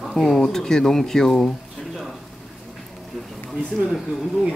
어 어떻게 너무 귀여워. 있으면은 그 운동이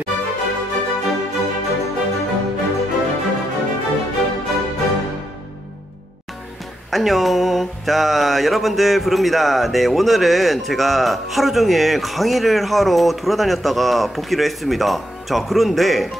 안녕. 자 여러분들 부릅니다. 네 오늘은 제가 하루 종일 강의를 하러 돌아다녔다가 복귀를 했습니다. 자 그런데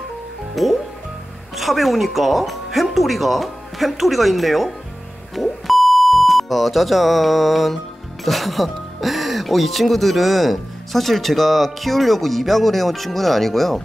어? 샵에 오니까 햄토리가 햄토리가 있네요? 어? 아 짜잔 어, 이 친구들은 사실 제가 키우려고 입양을 해온 친구는 아니고요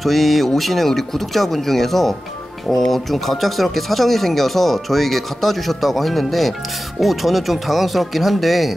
저희 오시는 우리 구독자분 중에서 어, 좀 갑작스럽게 사정이 생겨서 저에게 갖다 주셨다고 했는데, 어, 저는 좀 당황스럽긴 한데,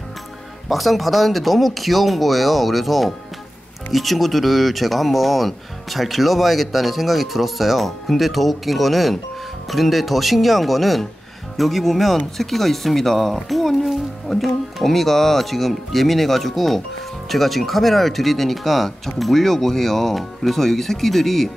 막상 받았는데 너무 귀여운 거예요. 그래서 이 친구들을 제가 한번 잘 길러봐야겠다는 생각이 들었어요. 근데 더 웃긴 거는, 그런데 더 신기한 거는, 여기 보면 새끼가 있습니다. 오, 안녕, 안녕. 어미가 지금 예민해가지고, 제가 지금 카메라를 들이대니까 자꾸 물려고 해요. 그래서 여기 새끼들이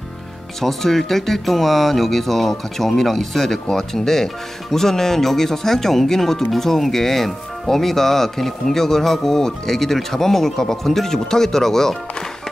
젖을 뗄때 동안 여기서 같이 어미랑 있어야 될 것 같은데 우선은 여기서 사육장 옮기는 것도 무서운 게 어미가 괜히 공격을 하고 애기들을 잡아먹을까봐 건드리지 못하겠더라고요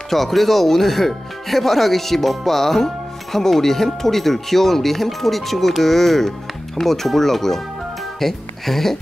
자 그래서 오늘 해바라기씨 먹방 한번 우리 햄토리들 귀여운 우리 햄토리 친구들 한번 줘보려고요 해? 해?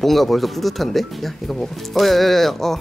뭔가 벌써 뿌듯한데? 야 이거 먹어 어 야야야야 어.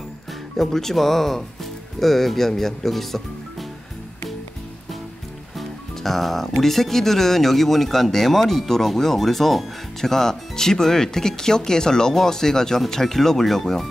야 물지마 야, 야 미안 미안 여기 있어 자, 우리 새끼들은 여기 보니까 네 마리 있더라고요. 그래서 제가 집을 되게 귀엽게 해서 love house 해가지고 한번 잘 길러보려고요.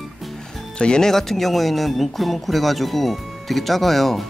자, 얘네 같은 경우에는 뭉클뭉클 해가지고 되게 작아요.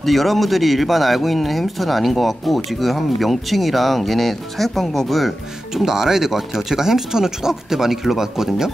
근데 여러분들이 일반 알고 있는 햄스터는 아닌 것 같고 지금 한 명칭이랑 얘네 사육 방법을 좀 더 알아야 될 것 같아요. 제가 햄스터는 초등학교 때 많이 길러봤거든요.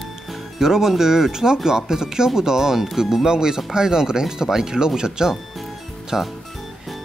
여러분들 초등학교 앞에서 키워보던 그 문방구에서 팔던 그런 햄스터 많이 길러보셨죠? 자,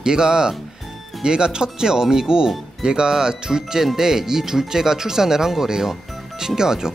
얘가 얘가 첫째 어미고 얘가 둘째인데 이 둘째가 출산을 한 거래요. 신기하죠?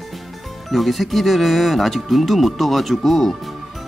여기 새끼들은 아직 눈도 못 떠가지고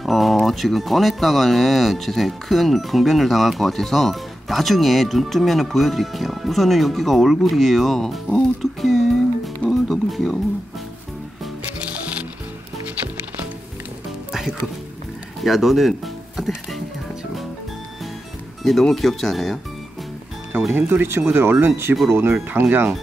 어 지금 꺼냈다가는 제 생각에 큰 봉변을 당할 것 같아서 나중에 눈 뜨면 보여드릴게요. 우선은 여기가 얼굴이에요. 어 어떡해. 어 너무 귀여워. 아이고. 야 너는 안 돼 안 돼 하지 마. 얘 너무 귀엽지 않아요? 자 우리 햄돌이 친구들 얼른 집을 오늘 당장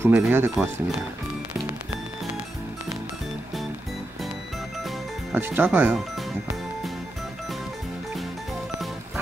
구매를 해야 될 것 같습니다 아직 작아요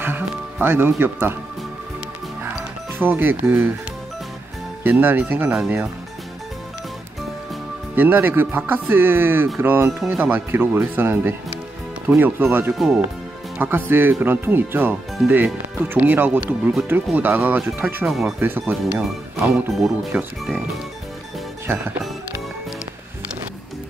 아 너무 귀엽다. 야, 추억의 그 옛날이 생각나네요. 옛날에 그 바카스 그런 통에다 막 기록을 했었는데 돈이 없어가지고 바카스 그런 통 있죠? 근데 또 종이라고 또 물고 뚫고 나가가지고 탈출하고 막 그랬었거든요. 아무것도 모르고 키웠을 때. 야.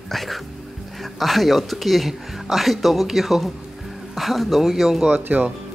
아이고. 아이 어떻게 아이 너무 귀여워. 아 너무 귀여운 것 같아요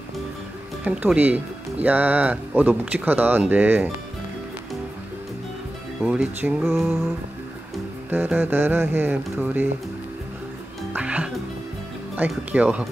햄토리. 야 어 너 묵직하다 근데. 우리 친구. 따라따라 햄토리. 아, 아이고 귀여워.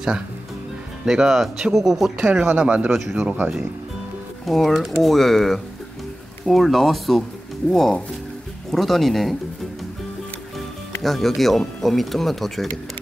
자 내가 최고급 호텔 하나 만들어 주도록 하지. 헐 오야야야. 헐 나왔어. 우와 걸어다니네. 야 여기 엄, 어미 좀만 더 줘야겠다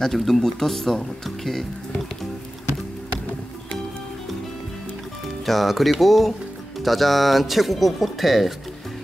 아직 눈못 떴어. 어떡해. 자 그리고 짜잔 최고급 호텔.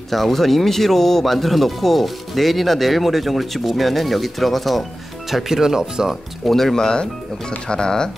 자 우선 임시로 만들어 놓고 내일이나 내일 모레 정도 집 오면은 여기 들어가서 잘 필요는 없어. 오늘만 여기서 자라.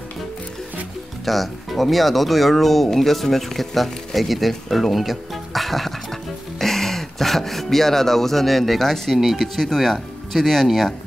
자 어미야 너도 열로 옮겼으면 좋겠다. 애기들 열로 옮겨. 자 미안하다. 우선은 내가 할 수 있는 이게 최도야 최대한이야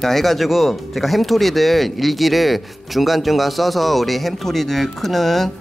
자 해가지고 제가 햄토리들 일기를 중간중간 써서 우리 햄토리들 크는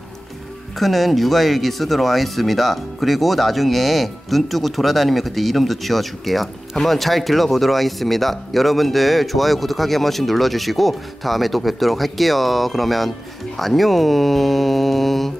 크는 육아일기 쓰도록 하겠습니다. 그리고 나중에 눈 뜨고 돌아다니면 그때 이름도 지어줄게요. 한번 잘 길러보도록 하겠습니다. 여러분들 좋아요 구독하기 한 번씩 눌러주시고 다음에 또 뵙도록 할게요. 그러면 안녕.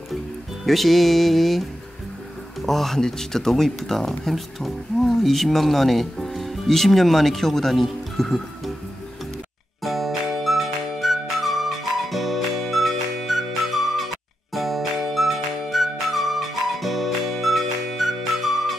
요시. 와 근데 진짜 너무 이쁘다. 햄스터. 와, 20년 만에 20년 만에 키워보다니